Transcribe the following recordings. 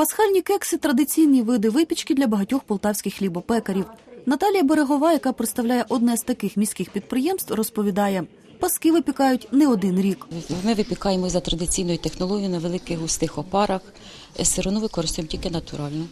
Пасхальні кекси традиційні види випічки для багатьох полтавських хлібопекарів. Наталія Берегова, яка представляє одне з таких міських підприємств, розповідає: паски випікають не один рік. Ми випікаємо за традиційною технологією на великих густих опарах. Е, Сирину використовуємо тільки натуральну.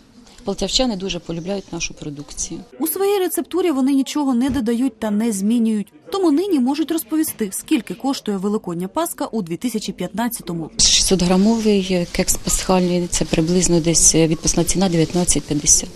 Полтавчани дуже полюбляють нашу продукцію. У своїй рецептурі вони нічого не додають та не змінюють. Тому нині можуть розповісти, скільки коштує великодня паска у 2015-му. 600 грамовий кекс пасхальний це приблизно десь е, відпускна ціна 19,50.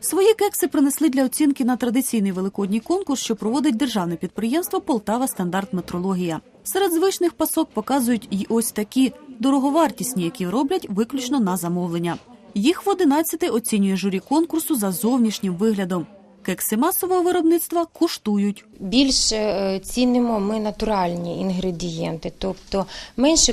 Свої кекси принесли для оцінки на традиційний великодній конкурс, що проводить державне підприємство Полтава Стандарт Метрологія. Серед звичних пасок показують й ось такі дороговартісні, які роблять виключно на замовлення. Їх в 11 оцінює журі конкурсу за зовнішнім виглядом. Кекси масового виробництва коштують. Більше е, цінимо ми натуральні інгредієнти, тобто менше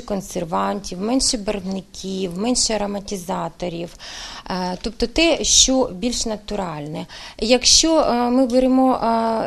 консервантів, менше барвників, менше ароматизаторів, е, тобто те, що більш натуральне. Якщо е, ми беремо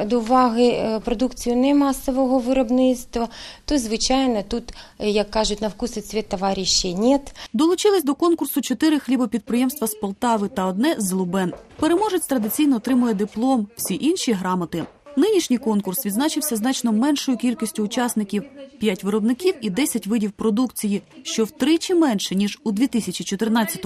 до уваги продукцію не масового виробництва, то звичайно тут, як кажуть, на вкус і цвіт товариші нет. Долучились до конкурсу чотири хлібопідприємства з Полтави та одне з Лубен. Переможець традиційно отримує диплом, всі інші грамоти. Нинішній конкурс відзначився значно меншою кількістю учасників: 5 виробників і 10 видів продукції, що втричі менше ніж у 2014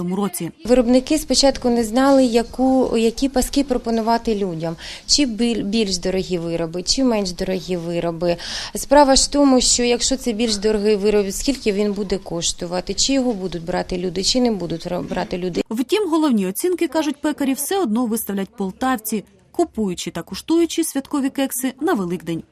році. Виробники спочатку не знали, яку, які паски пропонувати людям, чи біль- більш дорогі вироби, чи менш дорогі вироби. Справа ж в тому, що якщо це більш дорогий вироб, скільки він буде коштувати, чи його будуть брати люди, чи не будуть брати люди. Втім, головні оцінки кажуть пекарі, все одно виставлять полтавці, купуючи та куштуючи святкові кекси на Великдень.